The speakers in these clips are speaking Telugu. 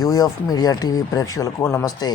యూఎఫ్ మీడియా టీవీ ప్రేక్షకులకు నమస్తే.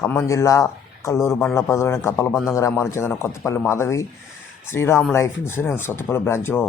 ఖమ్మం జిల్లా కల్లూరు బండ్ల పదవిలోని కపలబంధం గ్రామానికి చెందిన కొత్తపల్లి మాధవి శ్రీరామ్ లైఫ్ ఇన్సూరెన్స్ కొత్తపల్లి బ్రాంచ్లో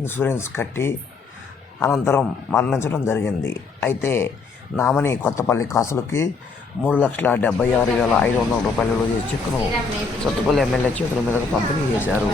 ఇన్సూరెన్స్ కట్టి అనంతరం మరణించడం జరిగింది. అయితే నామని కొత్తపల్లి కాసులకి మూడు లక్షల డెబ్బై ఆరు వేల ఐదు వందల రూపాయల విలువ చెక్కును కొత్తపల్లి ఎమ్మెల్యే చేతుల మీద పంపిణీ చేశారు.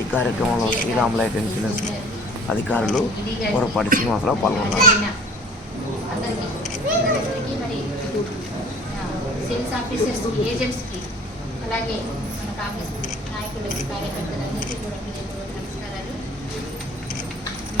ఈ కార్యక్రమంలో శ్రీరామ్ లైఫ్ ఇన్సూరెన్స్ అధికారులు పొరపాటి శ్రీనివాసరావు పాల్గొన్నారు. అందరికీ మరి సేల్స్ ఆఫీసర్స్కి ఏజెంట్స్కి అలాగే మన కాంగ్రెస్ నాయకులకి కార్యకర్తలందరికీ కూడా నమస్కారాలు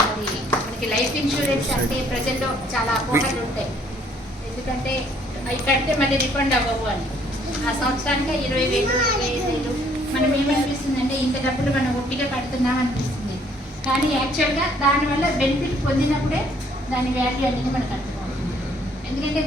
మరి మనకి లైఫ్ ఇన్సూరెన్స్ అంటే ప్రజల్లో చాలా అపోహలు ఉంటాయి. ఎందుకంటే అవి కడితే మళ్ళీ రిఫండ్ అవ్వవు అని. ఆ సంవత్సరానికి ఇరవై వేలు ఇరవై ఐదు వేలు మనం ఏమనిపిస్తుంది అంటే ఇంత డబ్బులు మనం ఒట్టిగా కడుతున్నాం అనిపిస్తుంది కానీ యాక్చువల్గా దానివల్ల బెనిఫిట్ పొందినప్పుడే దాని వాల్యూ అనేది మనకు అర్థం ఎందుకంటే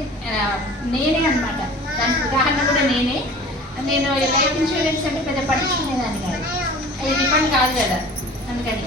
నేనే అన్నమాట. దానికి ఉదాహరణ కూడా నేనే. నేను లైఫ్ ఇన్సూరెన్స్ అంటే పెద్ద పట్టించుకునేదాన్ని కాదు. అది రిఫండ్ కాదు కదా. అందుకని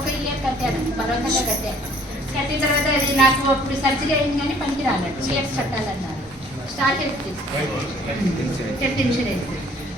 ఒక ఇయర్ కట్టాను బలవంతంగా కట్టాను. కట్టిన తర్వాత అది నాకు అప్పుడు సర్జరీ అయింది కానీ పనికి రాలేదు. టూ ఇయర్స్ కట్టాలన్నారు. స్టార్ట్ హెల్త్ హెల్త్ ఇన్సూరెన్స్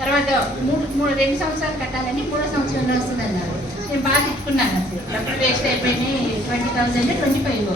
తర్వాత మూడు మూడు రెండు సంవత్సరాలు కట్టాలని మూడో సంవత్సరంలో వస్తుంది అన్నారు నేను బాగా తిట్టుకున్నాను అప్పుడు. వేస్ట్ అయిపోయినాయి ట్వంటీ థౌసండ్ ట్వంటీ ఫైవ్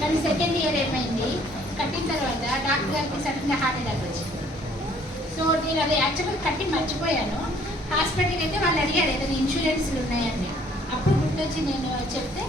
కానీ సెకండ్ ఇయర్ ఏమైంది? కట్టిన తర్వాత డాక్టర్ గారికి సడన్గా హార్ట్ అటాక్ వచ్చింది. సో నేను అది యాక్చువల్గా కట్టి మర్చిపోయాను. హాస్పిటల్కి అయితే వాళ్ళు అడిగారు ఏదైనా ఇన్సూరెన్స్లు ఉన్నాయని అప్పుడు గుర్తొచ్చి నేను చెప్తే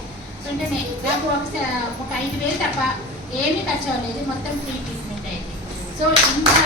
వెంటనే నాకు ఒకసారి ఒక ఐదు వేలు తప్ప ఏమీ ఖర్చు అవ్వలేదు మొత్తం ఫ్రీ ట్రీట్మెంట్ అయింది. సో ఇంకా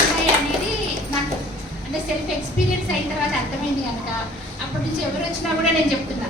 ఉన్నాయి అనేది నాకు అంటే సెల్ఫ్ ఎక్స్పీరియన్స్ అయిన తర్వాత అర్థమైంది కనుక అప్పటి నుంచి ఎవరు వచ్చినా కూడా నేను చెప్తున్నా.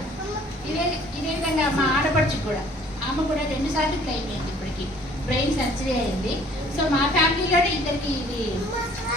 ఇదే ఇదే విధంగా మా ఆడపడుచు కూడా. ఆమె కూడా రెండుసార్లు ట్రైన్ అయింది ఇప్పటికి. బ్రెయిన్ సర్జరీ అయింది. సో మా ఫ్యామిలీలోనే ఇద్దరికి ఇది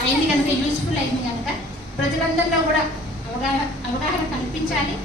అయింది కనుక యూస్ఫుల్ అయింది కనుక. ప్రజలందరిలో కూడా అవగాహన అవగాహన కల్పించాలి.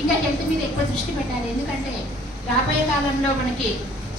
ఇంకా హెల్త్ మీద ఎక్కువ దృష్టి పెట్టాలి. ఎందుకంటే రాబోయే కాలంలో మనకి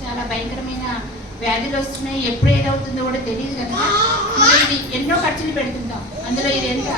చాలా భయంకరమైన వ్యాధులు వస్తున్నాయి. ఎప్పుడు ఏదవుతుందో కూడా తెలియదు కనుక మనం ఇది ఎన్నో ఖర్చులు పెడుతుంటాం. అందులో ఇది ఎంత?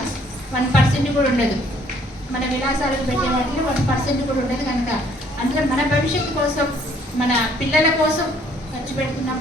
వన్ పర్సెంట్ కూడా ఉండదు. మన విలాసాలకు పెట్టే వాటిలో వన్ పర్సెంట్ కూడా ఉండదు కనుక. అందులో మన భవిష్యత్తు కోసం మన పిల్లల కోసం ఖర్చు పెడుతున్నాం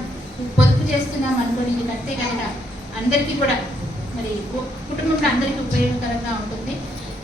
పొదుపు చేస్తున్నాం అనుకోని ఇది కడితే కనుక అందరికీ కూడా మరి కు- కుటుంబంలో అందరికీ ఉపయోగకరంగా ఉంటుంది.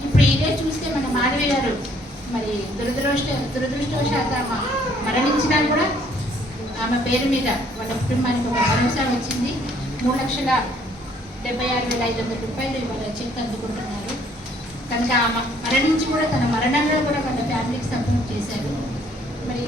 ఇప్పుడు ఇదే చూస్తే మన మాధవి గారు మరి దురదృష్ట దురదృష్టవశాత మరణించినా కూడా ఆమె పేరు మీద వాళ్ళ కుటుంబానికి ఒక భరోసా వచ్చింది. మూడు లక్షల డెబ్బై ఆరు వేల ఐదు వందల రూపాయలు ఇవాళ చెక్ అందుకుంటున్నారు. కనుక ఆమె మరణించి కూడా తన మరణంలో కూడా వాళ్ళ ఫ్యామిలీకి సపోర్ట్ చేశారు. మరి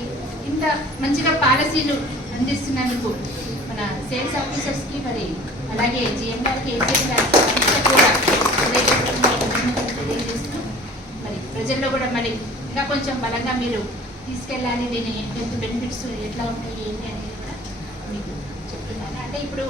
ఇంత మంచిగా పాలసీలు అందిస్తున్నందుకు మన సేల్స్ ఆఫీసర్స్కి మరి అలాగే జిఎం గారికి ఏసీఎం గారికి కూడా తెలియజేస్తూ మరి ప్రజల్లో కూడా మరి ఇంకా కొంచెం బలంగా మీరు తీసుకెళ్ళాలి దీని హెల్త్ బెనిఫిట్స్ ఎట్లా ఉంటాయి ఏంటి అనేది మీకు చెప్తున్నాను అంటే ఇప్పుడు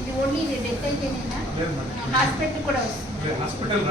ఇది ఓన్లీ డెత్ అయితేనేనా. హాస్పిటల్ కూడా వస్తుంది. హాస్పిటల్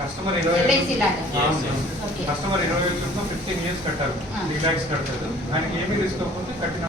కస్టమర్ కస్టమర్ ఇరవై వేల ఫిఫ్టీన్ ఇయర్స్ కట్టారు. త్రీ ల్యాక్స్ కట్టారు ఆయనకి ఏమీ రిస్క్ అవ్వకపోతే కట్టిన